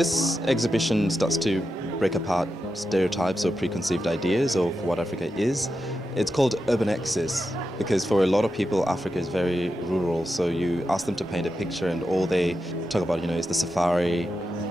this exhibition starts to break apart stereotypes or preconceived ideas of what Africa is. It's called Urban Axis because for a lot of people, Africa is very rural. So you ask them to paint a picture, and all they talk about, you know, is the safari,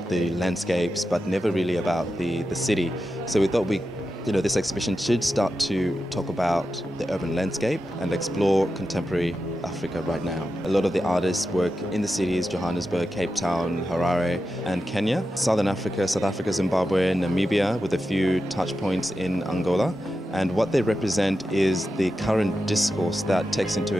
the landscapes, but never really about the, the city. So we thought we you know, this exhibition should start to talk about the urban landscape and explore contemporary Africa right now. A lot of the artists work in the cities, Johannesburg, Cape Town, Harare, and Kenya. Southern Africa, South Africa, Zimbabwe, Namibia, with a few touch points in Angola. And what they represent is the current discourse that takes into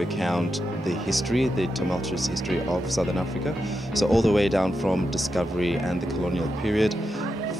account the history, the tumultuous history of Southern Africa. So, all the way down from discovery and the colonial period,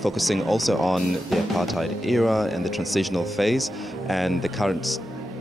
focusing also on the apartheid era and the transitional phase and the current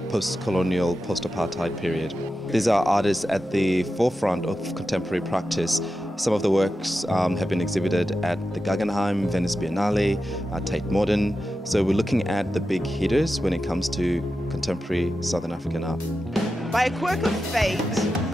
post-colonial, post-apartheid period. These are artists at the forefront of contemporary practice. Some of the works um, have been exhibited at the Guggenheim, Venice Biennale, at Tate Modern. So we're looking at the big hitters when it comes to contemporary Southern African art. By a quirk of fate,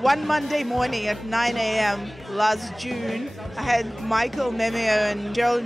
one Monday morning at 9 a.m. last June, I had Michael Memeo and Gerald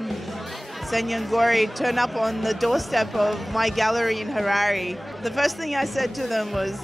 Sanyangori turn up on the doorstep of my gallery in Harare. The first thing I said to them was,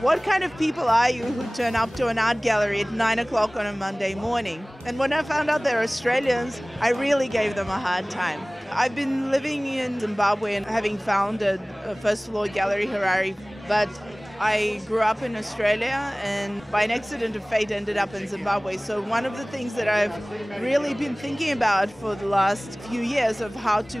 what kind of people are you who turn up to an art gallery at 9 o'clock on a Monday morning? And when I found out they're Australians, I really gave them a hard time. I've been living in Zimbabwe and having founded a First Floor Gallery Harare, but I grew up in Australia and by an accident of fate ended up in Zimbabwe. So one of the things that I've really been thinking about for the last few years of how to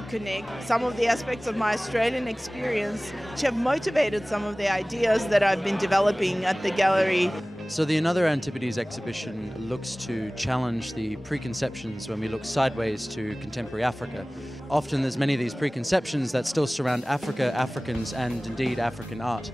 connect some of the aspects of my Australian experience which have motivated some of the ideas that I've been developing at the gallery. So the Another Antipodes exhibition looks to challenge the preconceptions when we look sideways to contemporary Africa. Often there's many of these preconceptions that still surround Africa, Africans, and indeed African art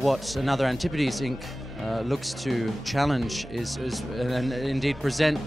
what Another Antipodes Inc. Uh, looks to challenge is, is, and indeed present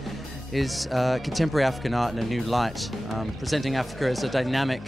is uh, contemporary African art in a new light, um, presenting Africa as a dynamic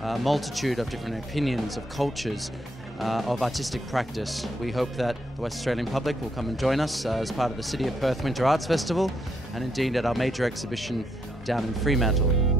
uh, multitude of different opinions, of cultures, uh, of artistic practice. We hope that the West Australian public will come and join us uh, as part of the City of Perth Winter Arts Festival and indeed at our major exhibition down in Fremantle.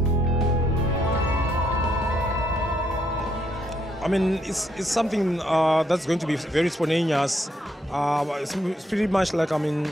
I mean, it's, it's something uh, that's going to be very spontaneous. Uh, it's, it's, pretty much like, I mean,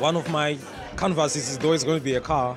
one of my canvases is always going to be a car.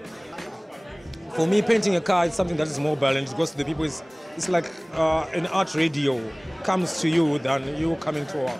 For me, painting a car is something that is mobile and it goes to the people. It's, it's like uh, an art radio comes to you than you coming to a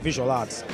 visual arts.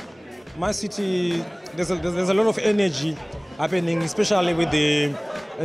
My city, there's a, there's a lot of energy happening, especially with the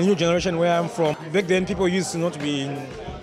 new generation where I'm from. Back then, people used to not be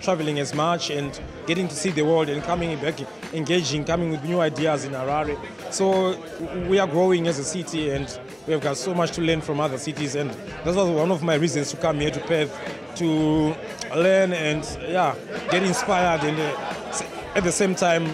traveling as much and getting to see the world and coming back, engaging, coming with new ideas in Harare. So we are growing as a city and we have got so much to learn from other cities and that was one of my reasons to come here to Perth to learn and yeah, get inspired and uh, at the same time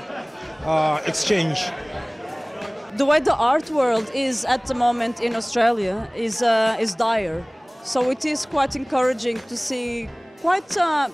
uh, exchange. The way the art world is at the moment in Australia is, uh, is dire. So it is quite encouraging to see quite uh,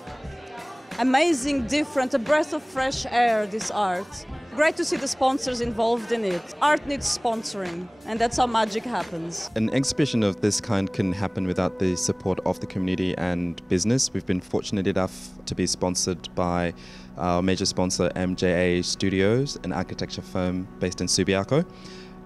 amazing, different, a breath of fresh air, this art. Great to see the sponsors involved in it. Art needs sponsoring, and that's how magic happens. An exhibition of this kind can happen without the support of the community and business. We've been fortunate enough to be sponsored by our major sponsor, MJA Studios, an architecture firm based in Subiaco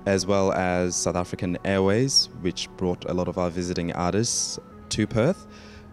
as well as South African Airways, which brought a lot of our visiting artists to Perth,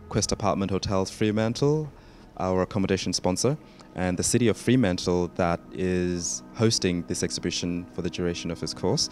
Quest Apartment Hotels Fremantle, our accommodation sponsor, and the city of Fremantle that is hosting this exhibition for the duration of its course.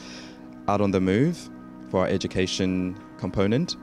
Art on the Move for our education component,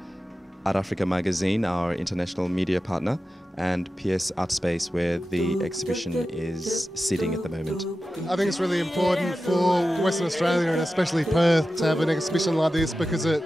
Art Africa Magazine, our international media partner, and PS Art Space, where the exhibition is sitting at the moment. I think it's really important for Western Australia and especially Perth to have an exhibition like this because it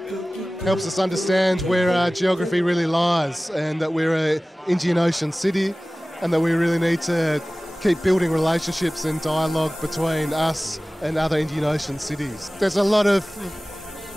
helps us understand where our geography really lies and that we're an Indian Ocean city and that we really need to keep building relationships and dialogue between us and other Indian Ocean cities. There's a lot of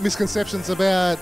misconceptions about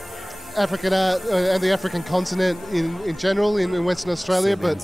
African art uh, and the African continent in, in general in, in Western Australia, but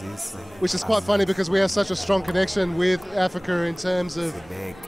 which is quite funny because we have such a strong connection with Africa in terms of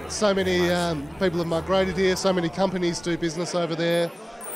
so many um, people have migrated here, so many companies do business over there.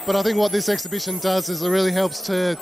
But I think what this exhibition does is it really helps to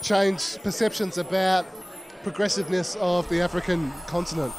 change perceptions about progressiveness of the African continent.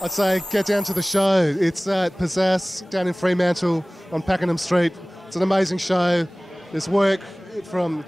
I'd say get down to the show. It's at Pizzazz down in Fremantle on Pakenham Street. It's an amazing show. There's work from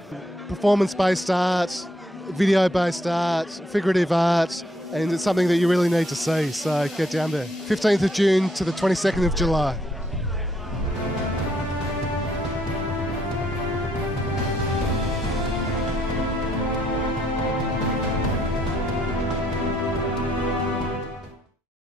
performance based art, video based art, figurative art, and it's something that you really need to see. So get down there. 15th of June to the 22nd of July.